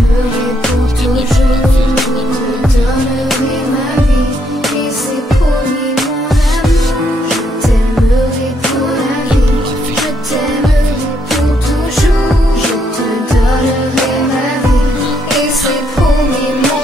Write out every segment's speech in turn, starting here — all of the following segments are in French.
Je t'aimerai pour toujours, je te donnerai ma vie, et c'est promis mon amour. Je t'aimerai pour la je t'aimerai pour toujours, je te donnerai ma vie, et c'est pour mon amour.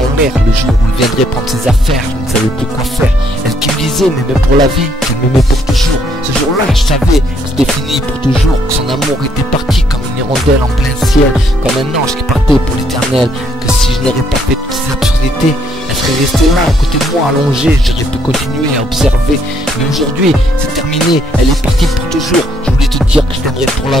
Mère le jour où il viendrait prendre ses affaires. Je ne savais plus quoi faire. Elle qui me disait, m'aimait pour la vie, qu'elle m'aimait pour toujours. Ce jour-là, je savais que c'était fini pour toujours, que son amour était parti comme une hirondelle en plein ciel, comme un ange qui partait pour l'éternel. Que si je n'aurais pas fait toutes ces absurdités, elle serait restée là, à côté de moi, allongée. J'aurais pu continuer à observer. Mais aujourd'hui, c'est terminé. Elle est partie pour toujours. Je voulais te dire que je t'aimerais pour la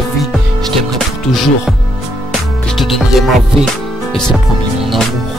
vie. Je t'aimerais pour toujours. Que je te donnerai ma vie. Et c'est promis mon amour.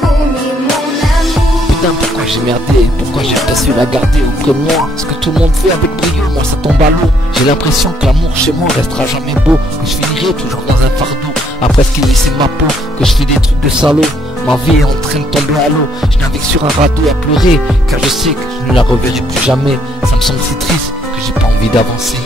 Promis mon amour. Putain, pourquoi j'ai merdé? Pourquoi j'ai pas su la garder auprès de moi? Ce que tout le monde fait avec brio, moi ça tombe à l'eau. J'ai l'impression que l'amour chez moi restera jamais beau. Que je finirai toujours dans un fardeau. Après ce qui laissé ma peau, que je fais des trucs de salaud. Ma vie est en train de tomber à l'eau. Je navigue sur un radeau à pleurer. Car je sais que je ne la reverrai plus jamais. Ça me semble si triste que j'ai pas envie d'avancer.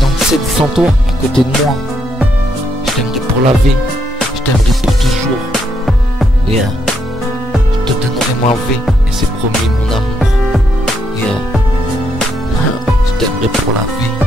Donc c'est sans toi à côté de moi. Je t'aimerai pour la vie. Je t'aimerai pour toujours. Yeah. Je te donnerai ma vie et c'est promis mon amour. Yeah. Je t'aimerai pour la vie.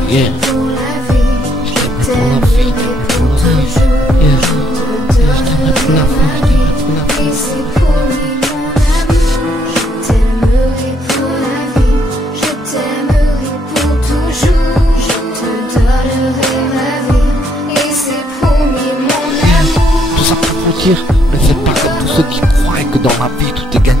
Ne faites pas comme tous ceux qui croient que dans la vie tout est gagné,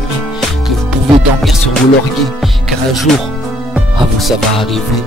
que vous pouvez dormir sur vos lauriers, car un jour, à vous ça va arriver.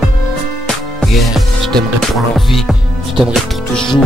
Yeah, je t'aimerai pour la vie, je t'aimerai pour toujours.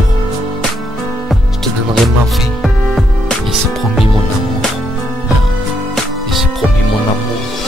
Je te donnerai ma vie, et c'est promis mon amour. Ah, Et c'est promis mon amour.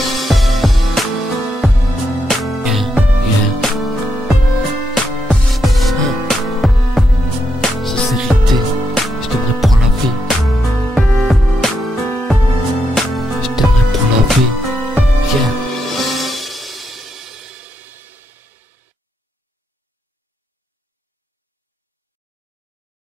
Yeah.